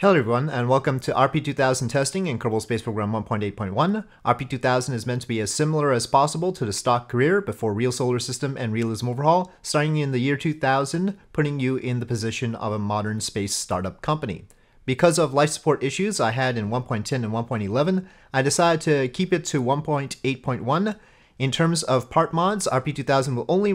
Hello everyone, and welcome to RP2000 testing in Kerbal Space Program 1.8.1. RP2000 is meant to be as similar as possible to the stock career before Real Solar System and Realism Overhaul, starting in the year 2000, putting you in the position of a modern space startup company. Because of life support issues I had in 1.10 and 1.11, I decided to keep it to 1.8.1. In terms of part mods, RP2000 will only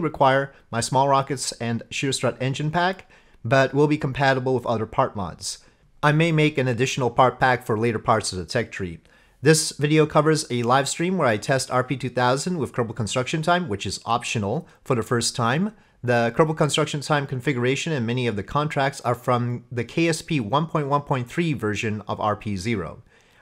require my small rockets and shear strut engine pack, but will be compatible with other part mods. I may make an additional part pack for later parts of the tech tree. This video covers a live stream where I test RP2000 with Kerbal Construction Time, which is optional for the first time. The Kerbal Construction Time configuration and many of the contracts are from the KSP 1.1.3 version of RP0.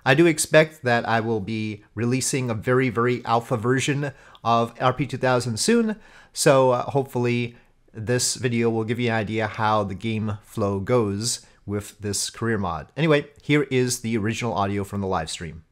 I do expect that I will be releasing a very, very alpha version of RP2000 soon, so uh, hopefully this video will give you an idea how the game flow goes with this career mod. Anyway, here is the original audio from the live stream.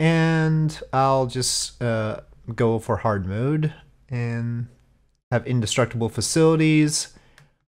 And I'll just uh, go for hard mode and have indestructible facilities.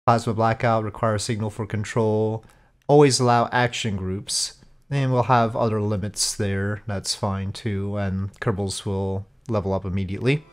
Plasma blackout require signal for control. Always allow action groups. And we'll have other limits there. That's fine too. And Kerbals will level up immediately.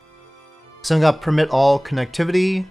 So I'm gonna permit all connectivity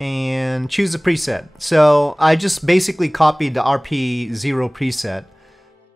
and choose a preset. So I just basically copied the RP0 preset.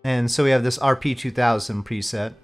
And so we have this RP2000 preset.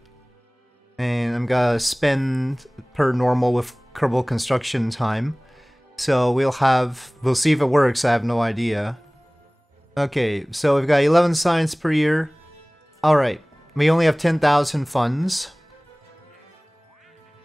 And I'm gonna spend per normal with Kerbal construction time. So we'll have, we'll see if it works, I have no idea. Okay, so we've got 11 science per year. Alright, we only have 10,000 funds.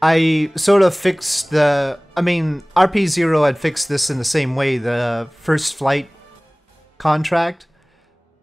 I sort of fixed the... I mean, RP0 had fixed this in the same way, the first flight contract.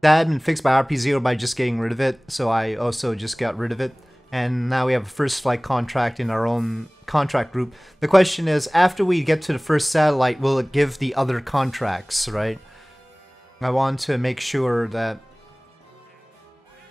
That had been fixed by RP0 by just getting rid of it, so I also just got rid of it. And now we have a first flight contract in our own contract group. The question is, after we get to the first satellite, will it give the other contracts, right? I want to make sure that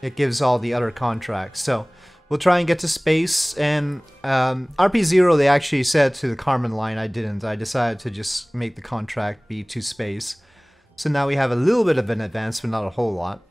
it gives all the other contracts. So We'll try and get to space, and um, RP0 they actually said to the Karman line, I didn't. I decided to just make the contract be to space. So now we have a little bit of an advance, but not a whole lot.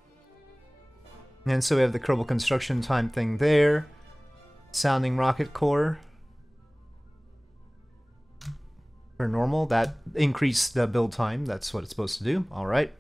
And so we have the Kerbal construction time thing there. Sounding rocket core. For normal, that increased the build time. That's what it's supposed to do. Alright.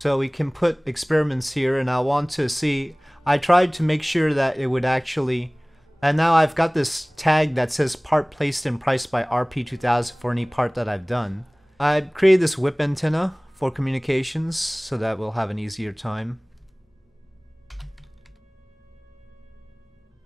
So we can put experiments here, and I want to see I tried to make sure that it would actually... And now I've got this tag that says part placed and priced by RP2000 for any part that I've done. I created this whip antenna for communications so that we'll have an easier time.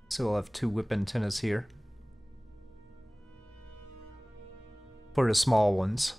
So we'll have two whip antennas here. For the small ones.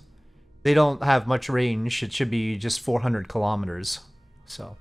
They don't have much range, it should be just 400 kilometers. So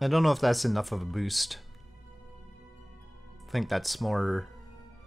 I don't know if that's enough of a boost. I think that's more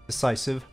decisive.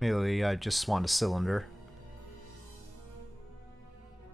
Maybe I just want a cylinder.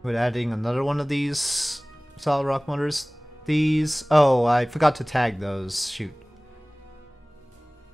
But adding another one of these solid rock motors. These... Oh, I forgot to tag those. Shoot.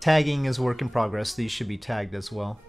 Tagging is work in progress. These should be tagged as well.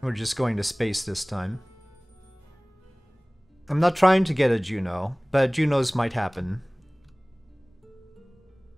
We're just going to space this time. I'm not trying to get a Juno, but Junos might happen.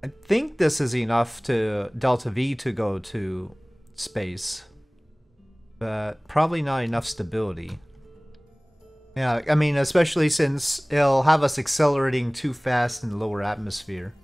I think this is enough to Delta V to go to space. But probably not enough stability. Yeah, I mean, especially since it'll have us accelerating too fast in the lower atmosphere.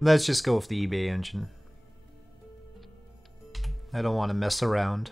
Let's just go with the eBay engine. I don't want to mess around.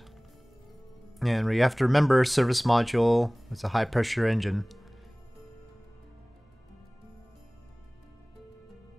And we have to remember service module is a high pressure engine.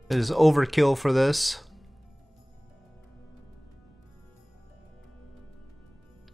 It is overkill for this.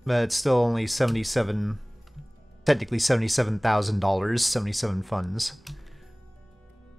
But it's still only 77, technically $77,000, 77 funds.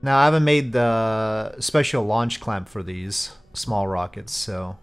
Now I haven't made the special launch clamp for these small rockets, so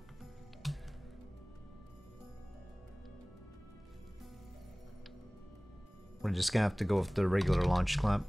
We're just gonna have to go with the regular launch clamp.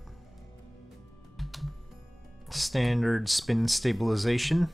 Standard spin stabilization.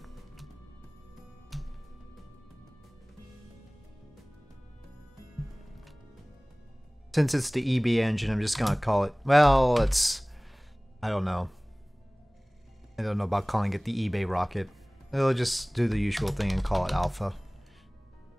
Since it's the EB engine, I'm just gonna call it. Well, it's. I don't know. I don't know about calling it the eBay rocket. We'll just do the usual thing and call it Alpha.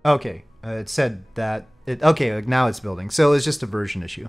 Okay, uh, it said that it. Okay, now it's building, so it's just a version issue.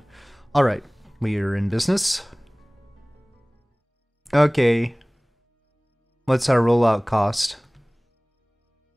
All right, we are in business. Okay, what's our uh, rollout cost?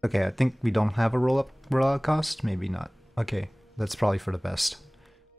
Okay, I think we don't have a rollout rollout cost. Maybe not. Okay, that's probably for the best.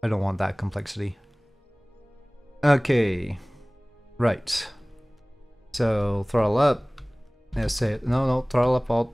I don't want that complexity. Okay, right. So throttle up. SA no no throttle up all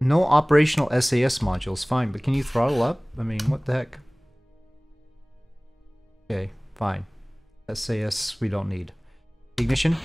no operational SAS modules, fine, but can you throttle up? I mean what the heck? Okay, fine. SAS we don't need. Ignition.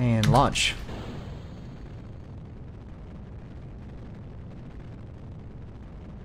And launch.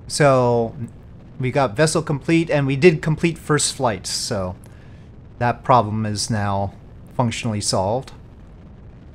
So we got vessel complete and we did complete first flight, so that problem is now functionally solved.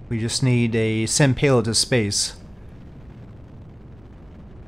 We just need a send payload to space.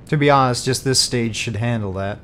To be honest, just this stage should handle that.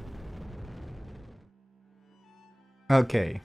Okay,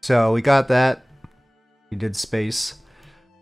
so we got that. We did space.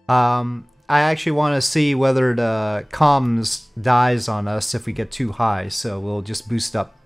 Um, I actually want to see whether the comms dies on us if we get too high, so we'll just boost up.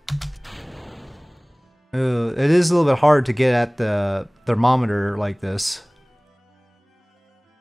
Uh, it is a little bit hard to get at the thermometer like this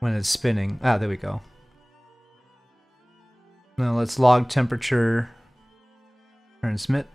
when it's spinning. Ah, there we go. Now let's log temperature, transmit.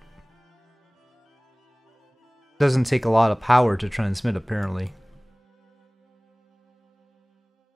Doesn't take a lot of power to transmit apparently.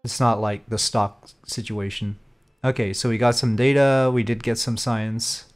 It's not like the stock situation. Okay, so we got some data, we did get some science.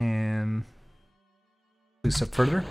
And boost step further.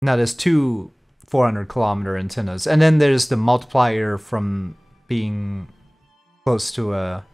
Now there's two 400 kilometer antennas. And then there's the multiplier from being close to a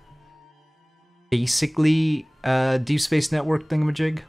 basically a deep space network thingamajig.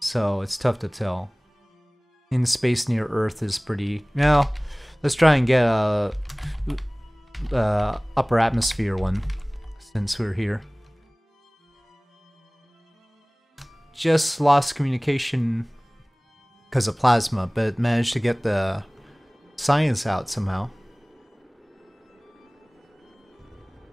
So it's tough to tell. In space near Earth is pretty... Now, let's try and get a, a upper atmosphere one since we're here. Just lost communication because of plasma, but managed to get the science out somehow.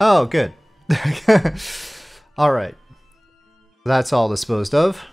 Oh, good. Alright. That's all disposed of.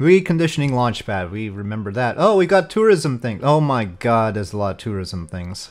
Reconditioning launchpad, we remember that. Oh, we got tourism things. Oh my god, there's a lot of tourism things.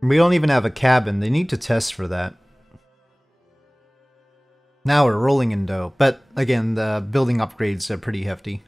We don't even have a cabin. They need to test for that. Now we're rolling in dough, but again, the building upgrades are pretty hefty.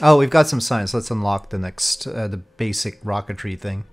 Oh, we've got some science. Let's unlock the next, uh, the basic rocketry thing.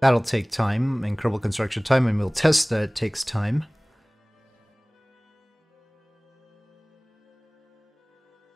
That'll take time, in Kerbal construction time, and we'll test that it takes time.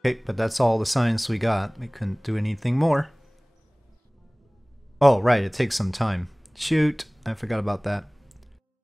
Okay, but that's all the science we got. We couldn't do anything more. Oh, right, it takes some time. Shoot, I forgot about that.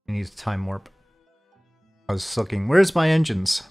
He needs time warp. I was looking, where's my engines?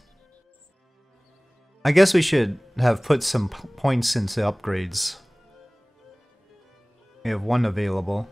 I guess we should have put some points into upgrades. We have one available.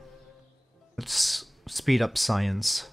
Let's speed up science.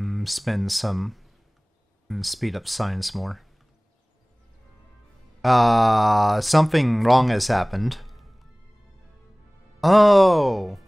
Mm, spend some and speed up science more. Uh, something wrong has happened. Oh.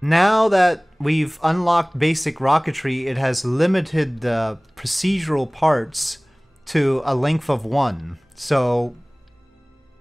Now that we've unlocked basic rocketry, it has limited the procedural parts to a length of one. So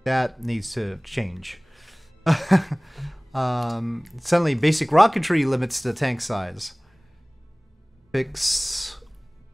that needs to change. um, suddenly, basic rocketry limits the tank size. Fix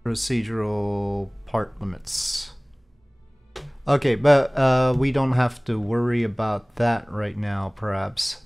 procedural part limits. Okay, but uh, we don't have to worry about that right now, perhaps.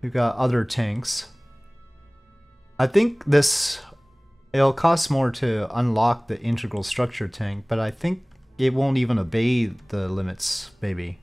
We've got other tanks. I think this... It'll cost more to unlock the integral structure tank, but I think it won't even obey the limits, maybe.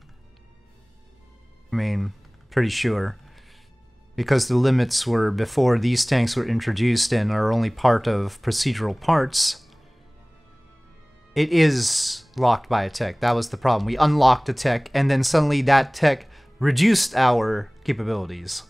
I mean, pretty sure. Because the limits were before these tanks were introduced and are only part of procedural parts, it is locked by a tech. That was the problem. We unlocked a tech, and then suddenly that tech reduced our capabilities.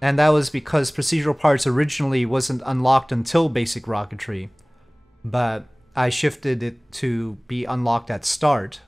And that was because procedural parts originally wasn't unlocked until basic rocketry. But I shifted it to be unlocked at start.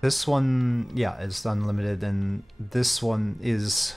This one, yeah, is unlimited, and this one is...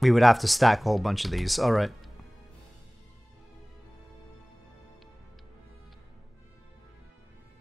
We would have to stack a whole bunch of these. Alright.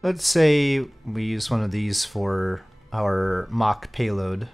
Let's say we use one of these for our mock payload.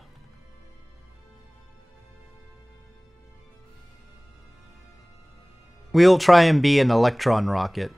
We'll try and be an electron rocket.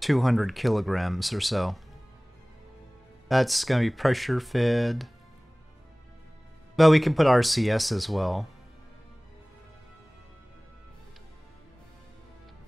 200 kilograms or so. That's going to be pressure fed. But we can put RCS as well.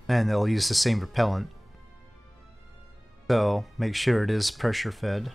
And they'll use the same propellant. So make sure it is pressure fed.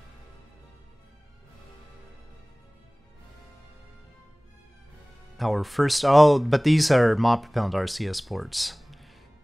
Our first, oh, but these are mod propellant RCS ports.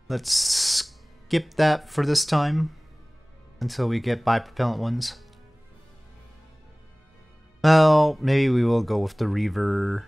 Let's skip that for this time until we get bipropellant ones. Well, maybe we will go with the Reaver.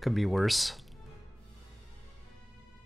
Could be worse.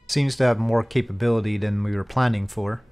Seems to have more capability than we were planning for.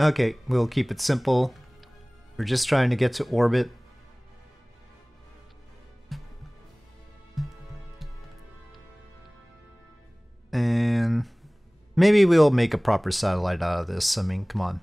Okay, we'll keep it simple. We're just trying to get to orbit. And maybe we'll make a proper satellite out of this. I mean, come on.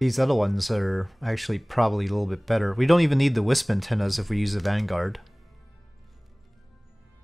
These other ones are actually probably a little bit better. We don't even need the Wisp antennas if we use the Vanguard.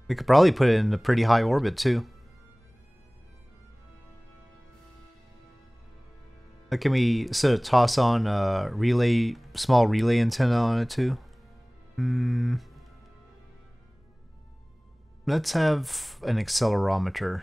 We could probably put it in a pretty high orbit too. Can we sort of toss on a relay, small relay antenna on it too? Hmm. Let's have an accelerometer.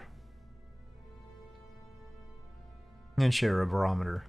And share a barometer.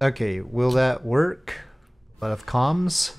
Okay, will that work? A lot of comms.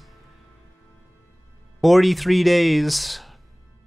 43 days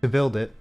to build it.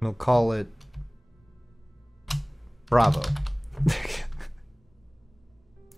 We'll call it Bravo.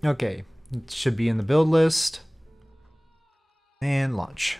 okay, it should be in the build list. And launch.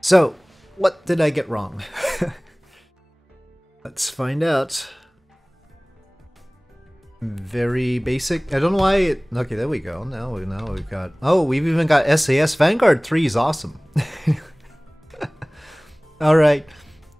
So, what did I get wrong? Let's find out. Very basic. I don't know why it... Okay, there we go. Now, now we've got... Oh, we've even got SAS. Vanguard 3 is awesome. Alright.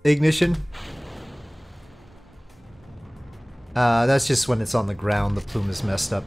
Ignition. Uh, that's just when it's on the ground, the plume is messed up.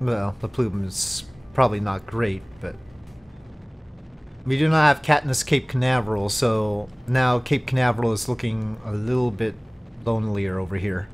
Well, the plume is probably not great, but... We do not have Katniss Cape Canaveral, so now Cape Canaveral is looking a little bit lonelier over here.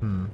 Hmm.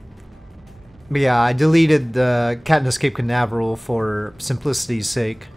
But yeah, I deleted the uh, Katniss Cape Canaveral for simplicity's sake.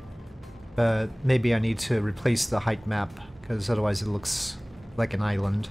But maybe I need to replace the height map, because otherwise it looks like an island.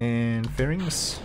And fairings?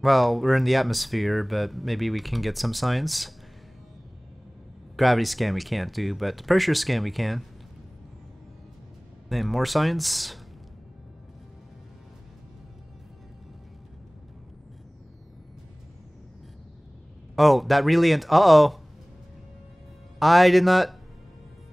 Well, we're in the atmosphere, but maybe we can get some science. Gravity scan we can't do, but pressure scan we can. Then more science. Oh, that really... Uh-oh. I did not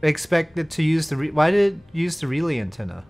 expect it to use the... Why did it use the relay antenna?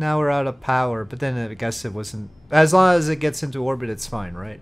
Now we're out of power, but then I guess it wasn't... As long as it gets into orbit, it's fine, right?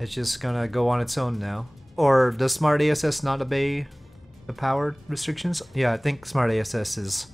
It's just gonna go on its own now. Or does Smart ASS not obey the power restrictions? Yeah, I think Smart ASS is...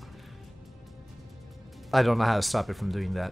I don't know how to stop it from doing that.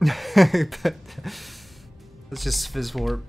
let's just fizz forward.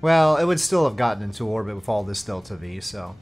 Well, it would still have gotten into orbit with all this Delta V, so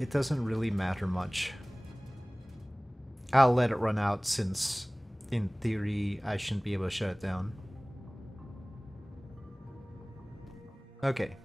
it doesn't really matter much. I'll let it run out since, in theory, I shouldn't be able to shut it down. Okay.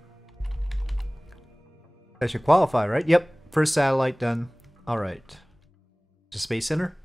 That should qualify, right? Yep. First satellite done. Alright. To Space Center?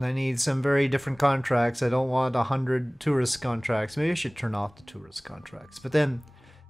I need some very different contracts. I don't want a hundred tourist contracts. Maybe I should turn off the tourist contracts. But then,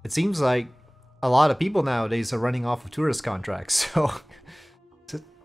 it seems like a lot of people nowadays are running off of tourist contracts, so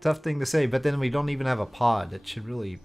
tough thing to say. But then we don't even have a pod. It should really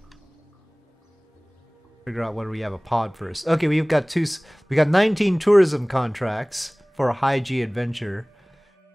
figure out whether we have a pod first. Okay, we've got two. We got 19 tourism contracts for a high G adventure.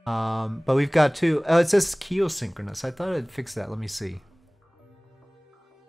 Um, but we've got two. Oh, it says geosynchronous. I thought I'd fix that. Let me see.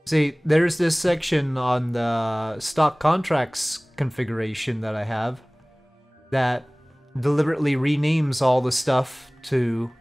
See, there's this section on the stock contracts configuration that I have that deliberately renames all the stuff to,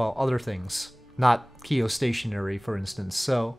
well, other things. Not geostationary, for instance. So,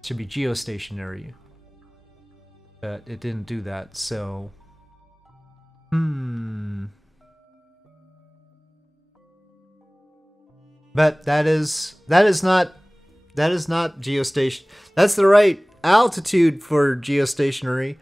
it should be geostationary. But it didn't do that, so... Hmm... But that is that is not that is not geostation. That's the right altitude for geostationary.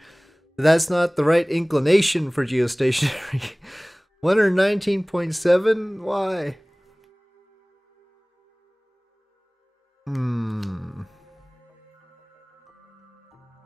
That's not the right inclination for geostationary. 119.7? Why? Hmm.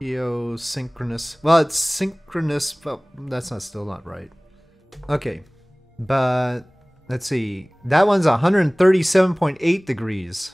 Geosynchronous. Well, it's synchronous, but that's not still not right. Okay. But let's see. That one's 137.8 degrees.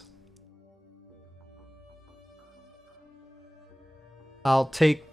I'll take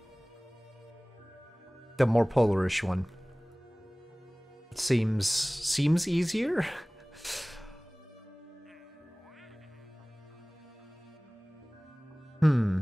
the more polarish one. seems seems easier. hmm.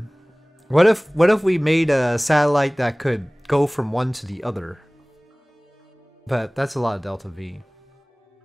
What if what if we made a satellite that could go from one to the other? But that's a lot of delta V.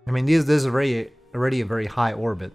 I mean, this, this is already already a very high orbit.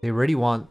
They already want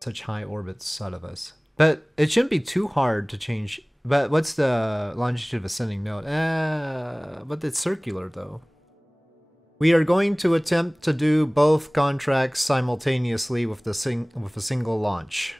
such high orbits out of us. But it shouldn't be too hard to change. But what's the longitude of ascending node? Uh, but it's circular though. We are going to attempt to do both contracts simultaneously with the sing with a single launch.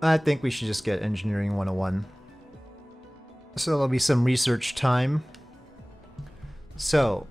I think we should just get Engineering 101. So there'll be some research time. So,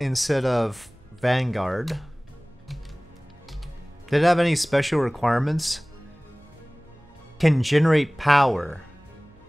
instead of Vanguard, did it have any special requirements? can generate power.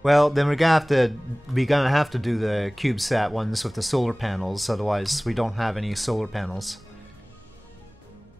Well, then we're gonna have to we gonna have to do the CubeSat ones with the solar panels, otherwise we don't have any solar panels.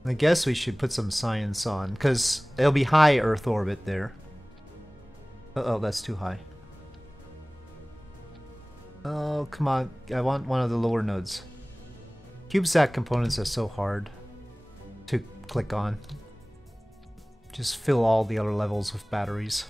I guess we should put some science on, because it'll be high Earth orbit there. Uh oh, that's too high. Oh, come on. I want one of the lower nodes. CubeSat components are so hard to click on. Just fill all the other levels with batteries.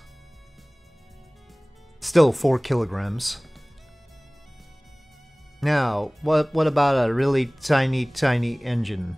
Still 4 kilograms. Now, what, what about a really tiny, tiny engine?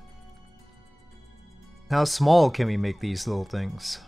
How small can we make these little things?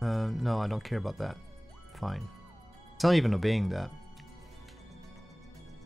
Uh, no, I don't care about that. Fine. It's not even obeying that.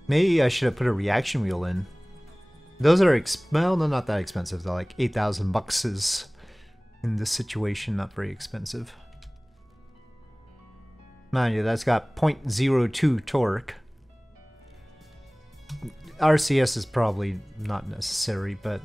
Maybe I should have put a reaction wheel in. Those are exp well, they're not that expensive. They're like 8,000 bucks is in this situation, not very expensive. Mind you, that's got 0.02 torque. RCS is probably not necessary, but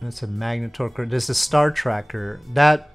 that's a magnetorque. There's a star tracker. That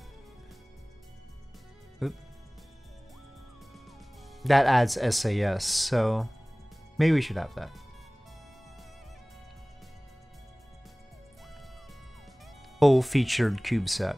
that adds SAS, so maybe we should have that. full-featured CubeSat.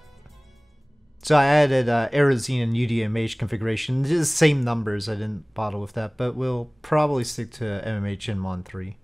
So I added uh, Aerozine and UDMH configuration. Just the same numbers, I didn't bother with that, but we'll probably stick to MMH and Mon 3.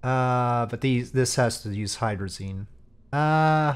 Uh, but these this has to use hydrazine. Uh,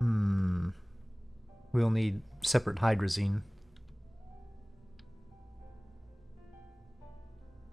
hmm. We'll need separate hydrazine.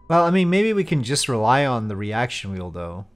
Well, I mean, maybe we can just rely on the reaction wheel, though.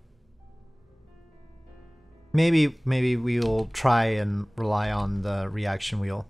Maybe maybe we'll try and rely on the reaction wheel.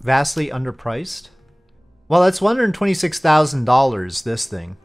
Vastly underpriced? Well, that's $126,000, this thing.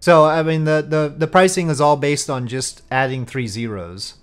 So, I mean, the, the, the pricing is all based on just adding three zeros.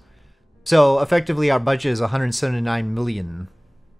So, effectively, our budget is 179 million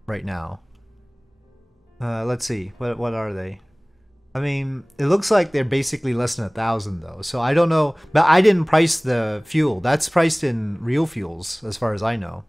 right now. Uh, let's see. What, what are they? I mean, it looks like they're basically less than a thousand though. So I don't know, but I didn't price the fuel. That's priced in real fuels, as far as I know.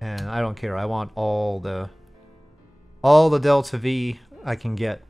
And I don't care. I want all the all the Delta V I can get.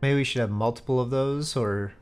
Maybe we should have multiple of those, or...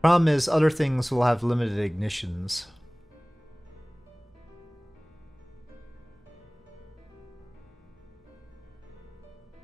Problem is, other things will have limited ignitions.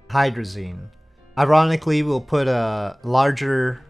Hydrazine. Ironically, we'll put a larger,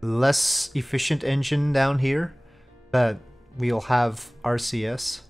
less efficient engine down here, but we'll have RCS.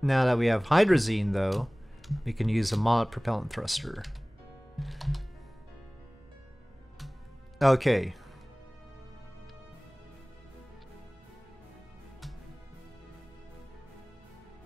Now that we have hydrazine, though, we can use a mod propellant thruster. Okay.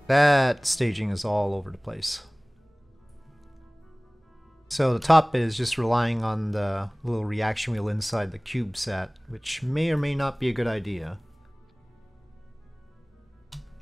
That staging is all over the place. So the top is just relying on the little reaction wheel inside the CubeSat, which may or may not be a good idea.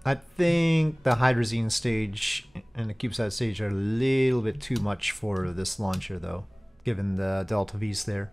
I think the hydrazine stage and the CubeSat stage are a little bit too much for this launcher though, given the Delta V's there.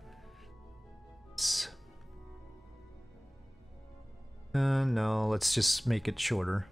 Uh, no, let's just make it shorter.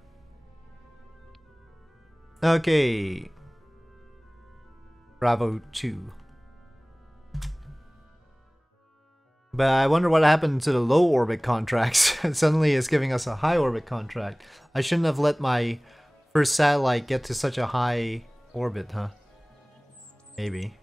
Okay. Bravo 2. But I wonder what happened to the low orbit contracts. Suddenly it's giving us a high orbit contract. I shouldn't have let my first satellite get to such a high orbit, huh? Maybe.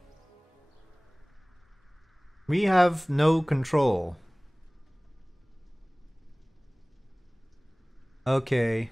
We have no control. Okay.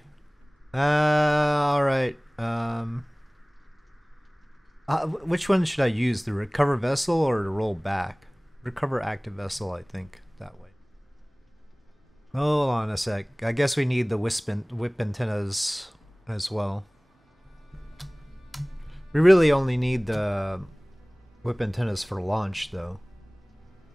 Uh, alright. Um, uh, which one should I use? The recover vessel or the roll back? Recover active vessel, I think, that way. Hold on a sec. I guess we need the wisp whip antennas as well. We really only need the whip antennas for launch, though.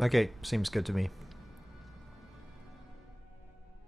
Okay, seems good to me.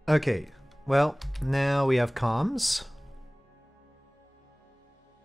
Okay, well, now we have comms.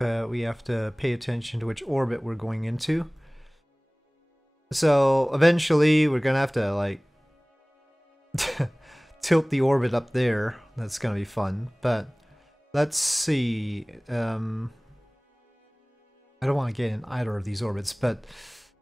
Uh, we have to pay attention to which orbit we're going into. So eventually we're gonna have to like tilt the orbit up there. That's gonna be fun. But let's see. Um, I don't want to get in either of these orbits, but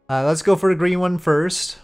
uh, let's go for the green one first.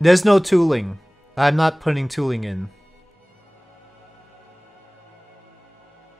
There's no tooling. I'm not putting tooling in.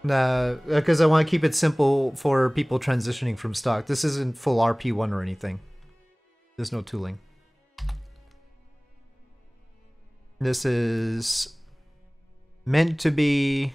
Because uh, I want to keep it simple for people transitioning from stock. This isn't full RP1 or anything. There's no tooling. This is meant to be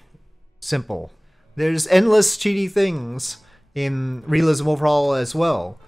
simple. There's endless cheaty things in Realism Overhaul as well.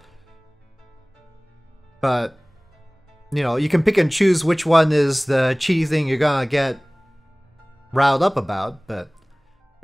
But, you know, you can pick and choose which one is the cheaty thing you're gonna get riled up about, but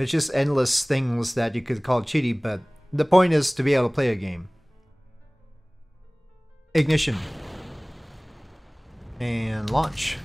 it's just endless things that you could call cheaty, but the point is to be able to play a game. Ignition. And launch.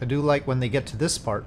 I do like when they get to this part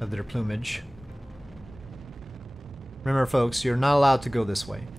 of their plumage. Remember folks, you're not allowed to go this way.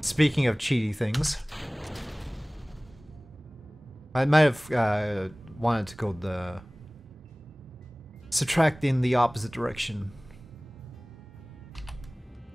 Speaking of cheaty things. I might have uh, wanted to go the subtract in the opposite direction.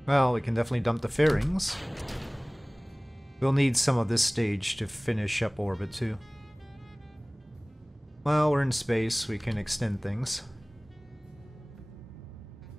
Well, we can definitely dump the fairings. We'll need some of this stage to finish up orbit too. Well, we're in space, we can extend things.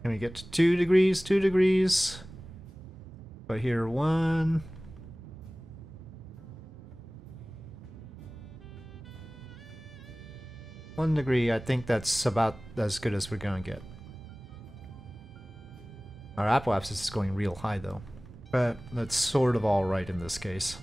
Can we get to 2 degrees, 2 degrees? But here, 1, One degree, I think that's about as good as we're gonna get. Our apoapsis is going real high though. But that's sort of alright in this case.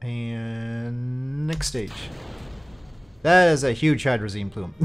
And next stage. That is a huge hydrazine plume.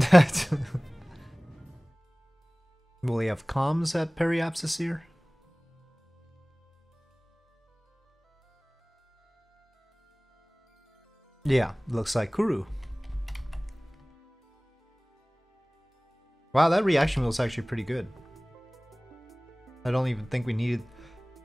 Will we have comms at periapsis here? Yeah, looks like Kourou. Wow, that reaction wheel is actually pretty good. I don't even think we needed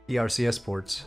the RCS ports.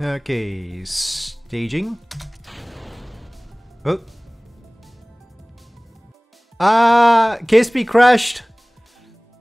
Okay, staging. Oh. Ah, KSP crashed.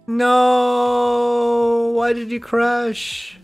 No, why did you crash?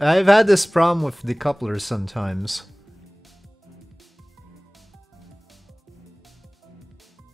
I've had this problem with decouplers sometimes.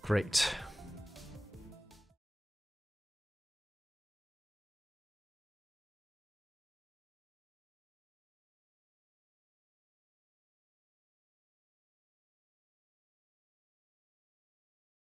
Great.